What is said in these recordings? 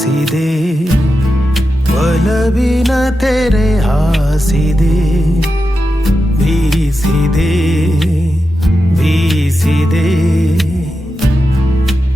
ಹಾಸಿದೆ ಒಲವಿನ ತೆರೆ ಹಾಸಿದೆ ಬೀಸಿದೆ ಬೀಸಿದೆ.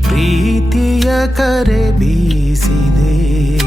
ಪ್ರೀತಿಯ ಕರೆ ಬೀಸಿದೆ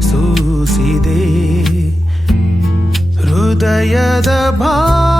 ಸೂಸಿದೆ. ಹೃದಯದ ಭಾ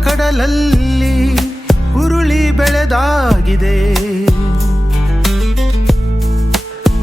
ಕಡಲಲ್ಲಿ ಉರುಳಿ ಬೆಳೆದಾಗಿದೆ.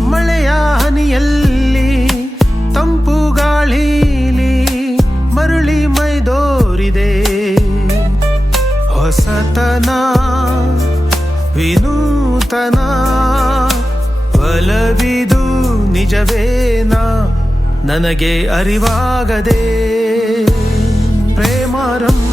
ಮಳೆಯ ಹನಿಯಲ್ಲಿ ತಂಪು ಗಾಳಿಲಿ ಮರುಳಿ ಮೈದೋರಿದೆ. ಹೊಸತನ, ವಿನೂತನ, ಬಲವಿದು ನಿಜವೇನಾ ನನಗೆ ಅರಿವಾಗದೆ. ಪ್ರೇಮಾರಂಭ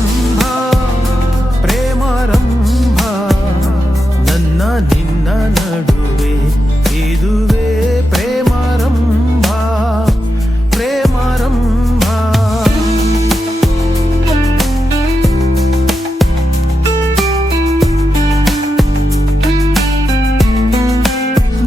ನಡುವೆ ಇದುವೇ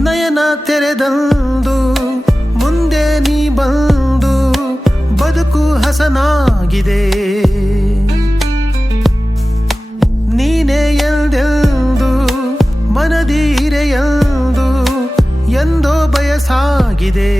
ನಯನ ತೆರೆದಂದು ಮುಂದೆ ನೀ ಬಂದು ಬದುಕು ಹಸನಾಗಿದೆ. ಬಯಸಾಗಿದೆ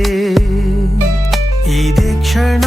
ಇದೇ ಕ್ಷಣ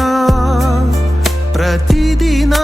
ಪ್ರತಿದಿನ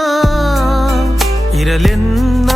ಇರಲೆನ್ನ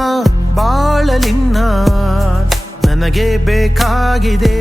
ಬಾಳಲಿನ್ನ ನನಗೆ ಬೇಕಾಗಿದೆ.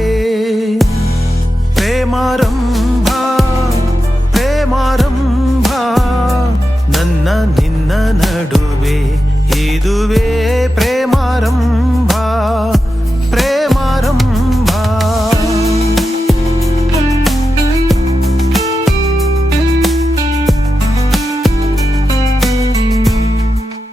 ಪ್ರೇಮಾರಂಭ